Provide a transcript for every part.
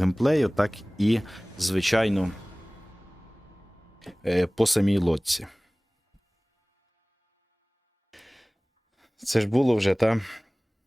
геймплею, так і, звичайно, е, по самій лодці. Це ж було вже, та?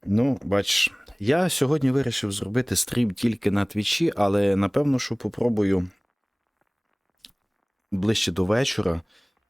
Ну, бачиш, я сьогодні вирішив зробити стрім тільки на твічі, але напевно, що попробую ближче до вечора,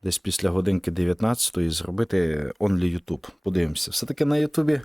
десь після годинки 19 зробити Only YouTube. Подивимося. Все-таки на Ютубі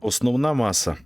основна маса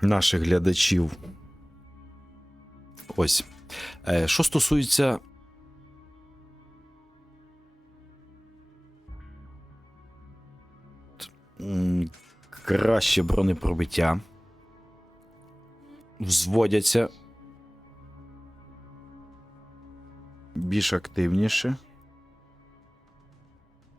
наших глядачів. Ось. Е, Що стосується краще бронепробиття. Взводяться більш активніше.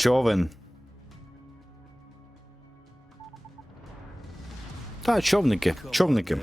Човен. Та, човники, човники.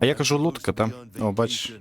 А я кажу лодка, та? О, бачиш.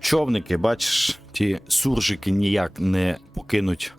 Човники, бачиш, ті суржики ніяк не покинуть.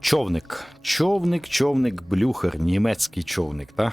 Човник. Човник, човник, блюхер, німецький човник, та?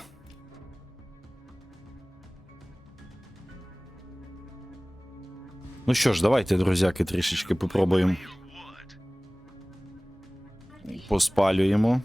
Ну що ж, давайте, друзяки, трішечки попробуємо. Поспалюємо.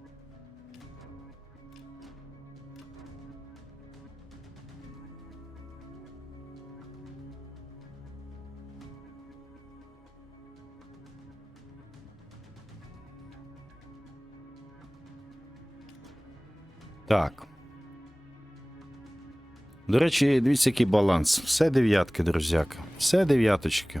До речі, дивіться, який баланс. Все дев'ятки, друзяки. Все дев'яточки.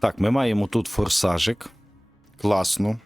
Так, ми маємо тут форсажик. Класно.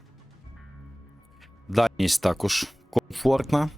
Дальність також комфортна.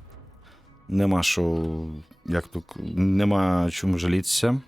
Нема що. Як тут. Нема чому жалітися.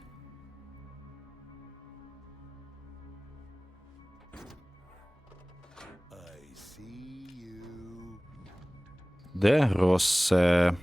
Де Гросе?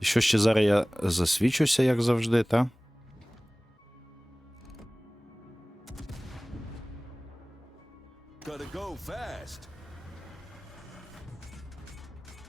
І що ще зараз я засвічуся, як завжди, та?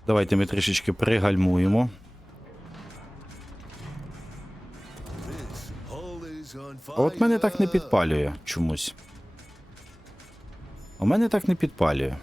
Давайте ми трішечки пригальмуємо. А от мене так не підпалює чомусь. У мене так не підпалює.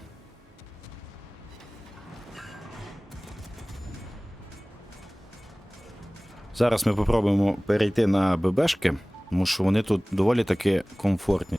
Зараз ми попробуємо перейти на ББшки, тому що вони тут доволі таки комфортні.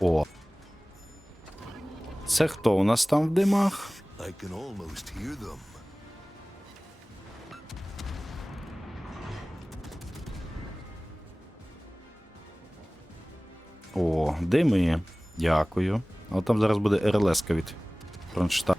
О. Це хто у нас там в димах? О, дими. Дякую. А там зараз буде РЛС від Кронштадту.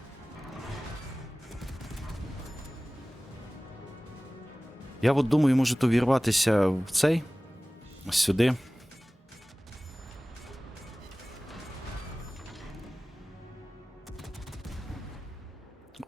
Я от думаю, може то вірватися в цей сюди.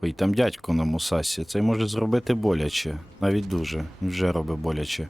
Ой, там дядько на мусасі. Цей може зробити боляче. Навіть дуже. Вже робить боляче.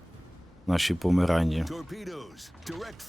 Наші помиранні. Torpedoes, direct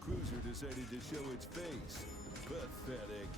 cruiser decided to show its face. Pathetic.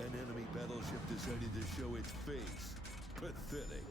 An enemy battleship decided to show its face. Pathetic.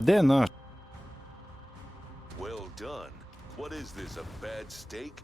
Де наш? Well done. What is this, a bad steak?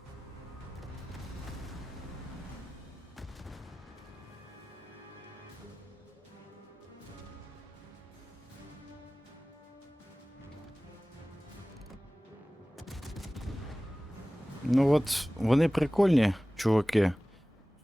Ну от вони прикольні, чуваки.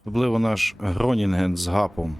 Особливо наш Гронінген з гапом.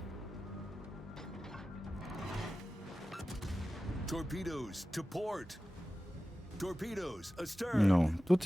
Ну, тут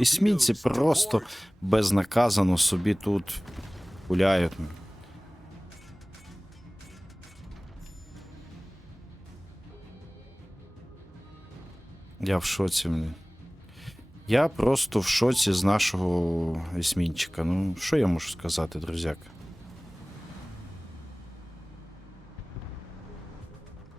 ісмінці просто безнаказано собі тут гуляють. Я в шоці. блін. Я просто в шоці з нашого есмінчика. Ну, що я можу сказати, друзяк?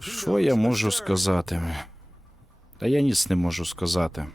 Що я можу сказати? Та я ніц не можу сказати.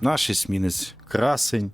Наш есмінець красень.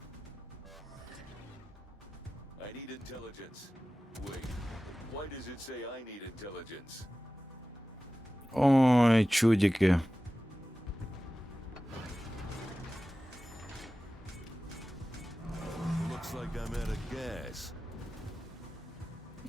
I need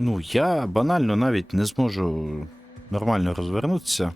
Ну, я банально навіть не зможу нормально розвернутися.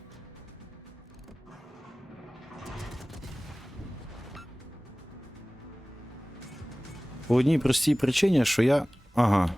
По одній простій причині, що я. Ага.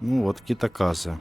Ну, от кітакази.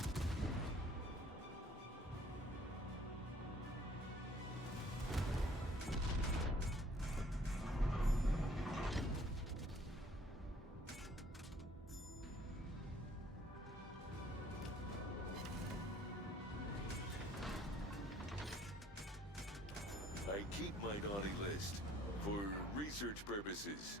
Research purposes.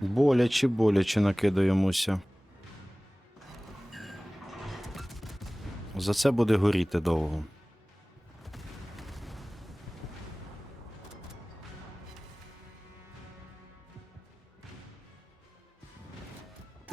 Боляче, боляче накидаємося. За це буде горіти довго.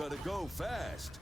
Gotta go fast.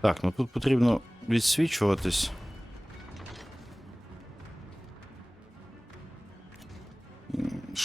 Так, ну тут потрібно відсвічуватись.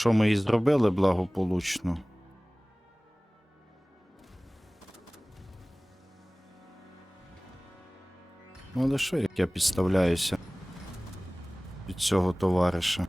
Що ми і зробили благополучно. Ну, але що, як я підставляюся від цього товариша?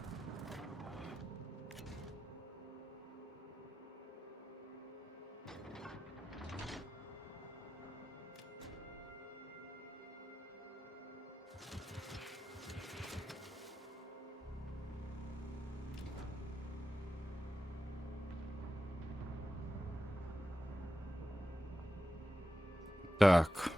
Так.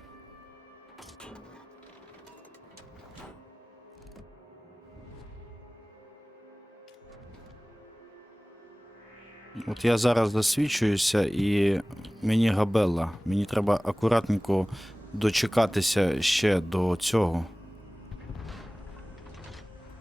От я зараз засвічуюся і мені габелла. Мені треба акуратненько дочекатися ще до цього.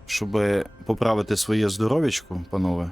Щоб поправити своє здоров'ячко, панове.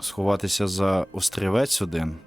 Сховатися за острівець один.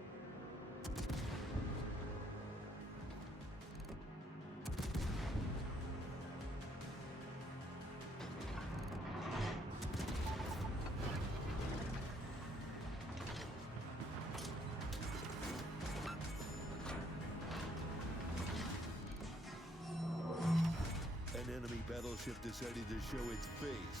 Enemy decided to show its face.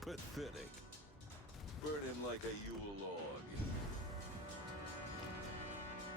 Pathetic. Burning like a Yule log.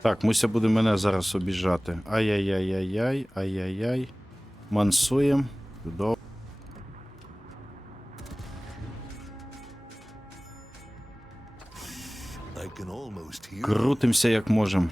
Так, Муся буде мене зараз обіжати. Ай-яй-яй-яй-яй, ай-яй-яй. Мансуєм. Чудово. Крутимося як можемо.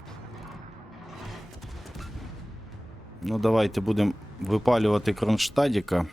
Ну, давайте будемо випалювати Кронштадіка.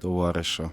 Товариша.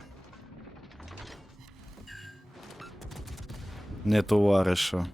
Не товариша.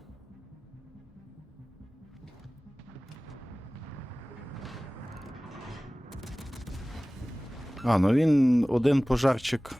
А, ну він один пожарчик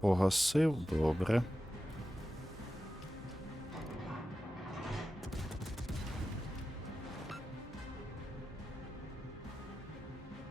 погасив, добре.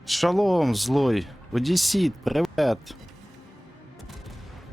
Шалом, злой. Одісіт, привет.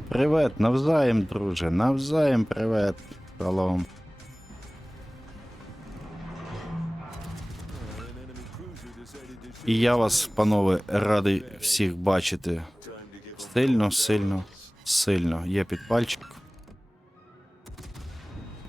Привет, навзаєм, друже, навзаєм привет. Шалом. І я вас, панове, радий всіх бачити. Сильно, сильно, сильно. Є підпальчик.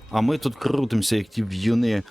А ми тут крутимося, як ті в'юни,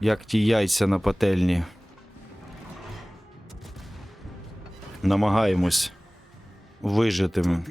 як ті яйця на пательні. Намагаємось вижити. ми.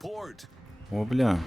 Port. О, бля.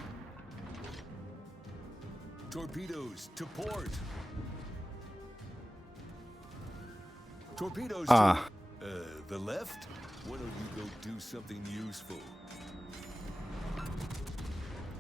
А, uh,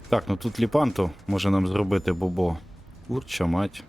так, ну тут ліпанто може нам зробити бобо. Курча мать.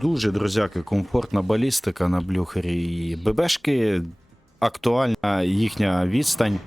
Дуже, друзяки, комфортна балістика на блюхері. І ББшки актуальна їхня відстань.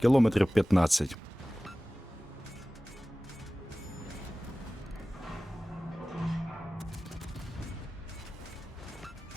Кілометрів 15.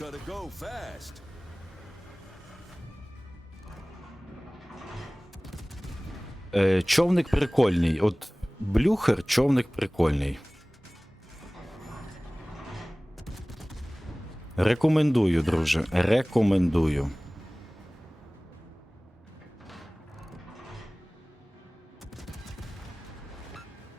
Gotta go fast. Е, човник прикольний. От блюхер човник прикольний. Рекомендую, друже. Рекомендую.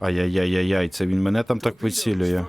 Ай-яй-яй-яй-яй, це він мене там так вицілює.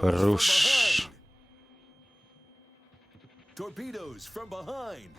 Хорош. Torpedoes from behind.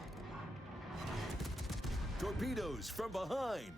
Torpedoes from behind.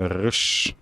Рш.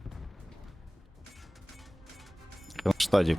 Кронштадік.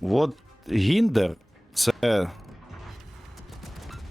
От Гіндер це.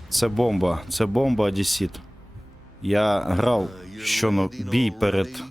Це бомба. Це бомба Одесіт. Я грав щоно бій перед.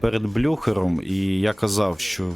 Перед Блюхером, і я казав, що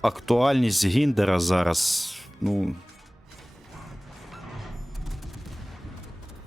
актуальність Гіндера зараз, ну,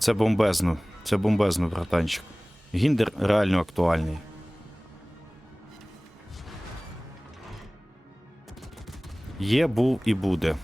Це бомбезно. Це бомбезно, братанчик. Гіндер реально актуальний. Є, був і буде.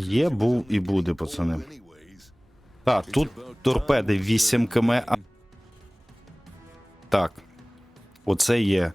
Є, був і буде, пацани. Так, тут торпеди 8 км. Так. Оце є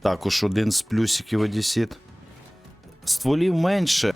також один з плюсиків Одесіт. Стволів менше.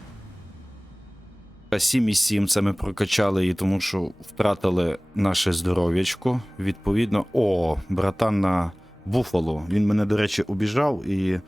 7,7 це ми прокачали і тому, що втратили наше здоров'ячко. Відповідно, о, братан на Буфало. Він мене, до речі, обіжав і е,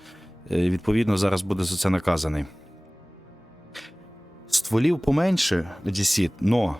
відповідно зараз буде за це наказаний. Стволів поменше Одесіт, но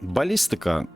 Балістика.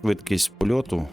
Швидкість польоту.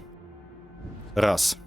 Раз.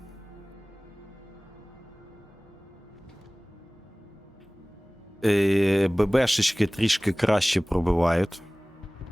Е, ББшечки трішки краще пробивають.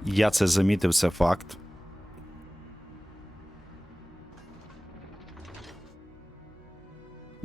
Я це замітив, це факт.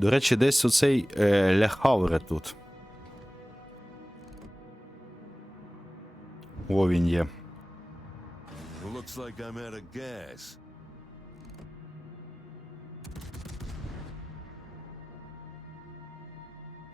До речі, десь оцей е, ляхавре тут. О, він є. Looks like I'm out of gas.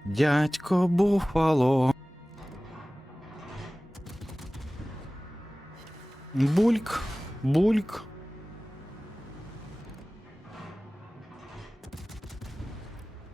Дядько Буфало. Бульк, бульк.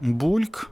Бульк.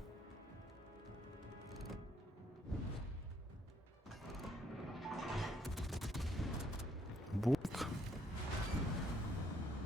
Бульк.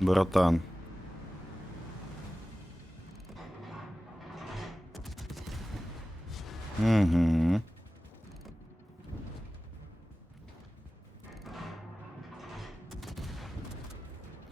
Братан. Угу.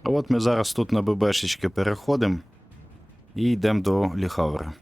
От ми зараз тут на ББшечки переходимо і йдемо до all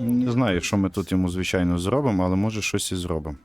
Не знаю, що ми тут йому, звичайно, зробимо, але може щось і зробимо.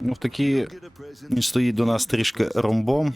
Ну, в такі він стоїть до нас трішки ромбом.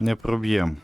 Не проб'єм.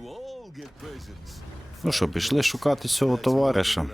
All get presents. Ну що, пішли шукати цього товариша.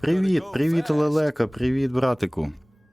Привіт, привіт, Лелека, привіт, братику.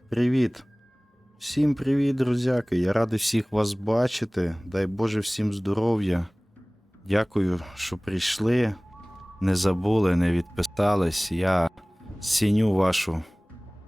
Привіт. Всім привіт, друзяки. Я радий всіх вас бачити. Дай Боже всім здоров'я. Дякую, що прийшли. Не забули, не відписались. Я ціню вашу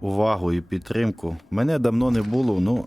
увагу і підтримку. Мене давно не було, ну,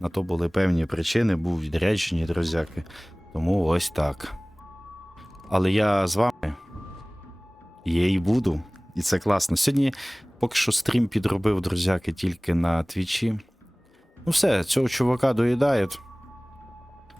на то були певні причини, був відряджені, друзяки. Тому ось так. Але я з вами є і буду. І це класно. Сьогодні поки що стрім підробив, друзяки, тільки на твічі. Ну все, цього чувака доїдають.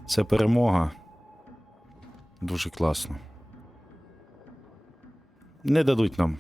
Це перемога. Дуже класно. Не дадуть нам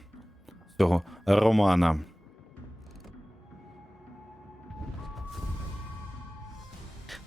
цього Романа.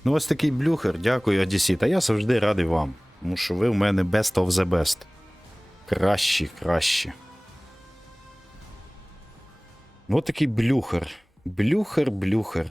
Ну, ось такий блюхер. Дякую, Одісіт. А я завжди радий вам. Тому що ви в мене best of the best. Кращі, кращі. Ну, от такий блюхер. Блюхер, блюхер.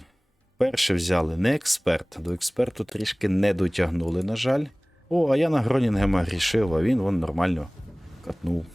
Перше взяли не експерт. До експерту трішки не дотягнули, на жаль. О, а я на Гронінгема грішив, а він вон нормально катнув.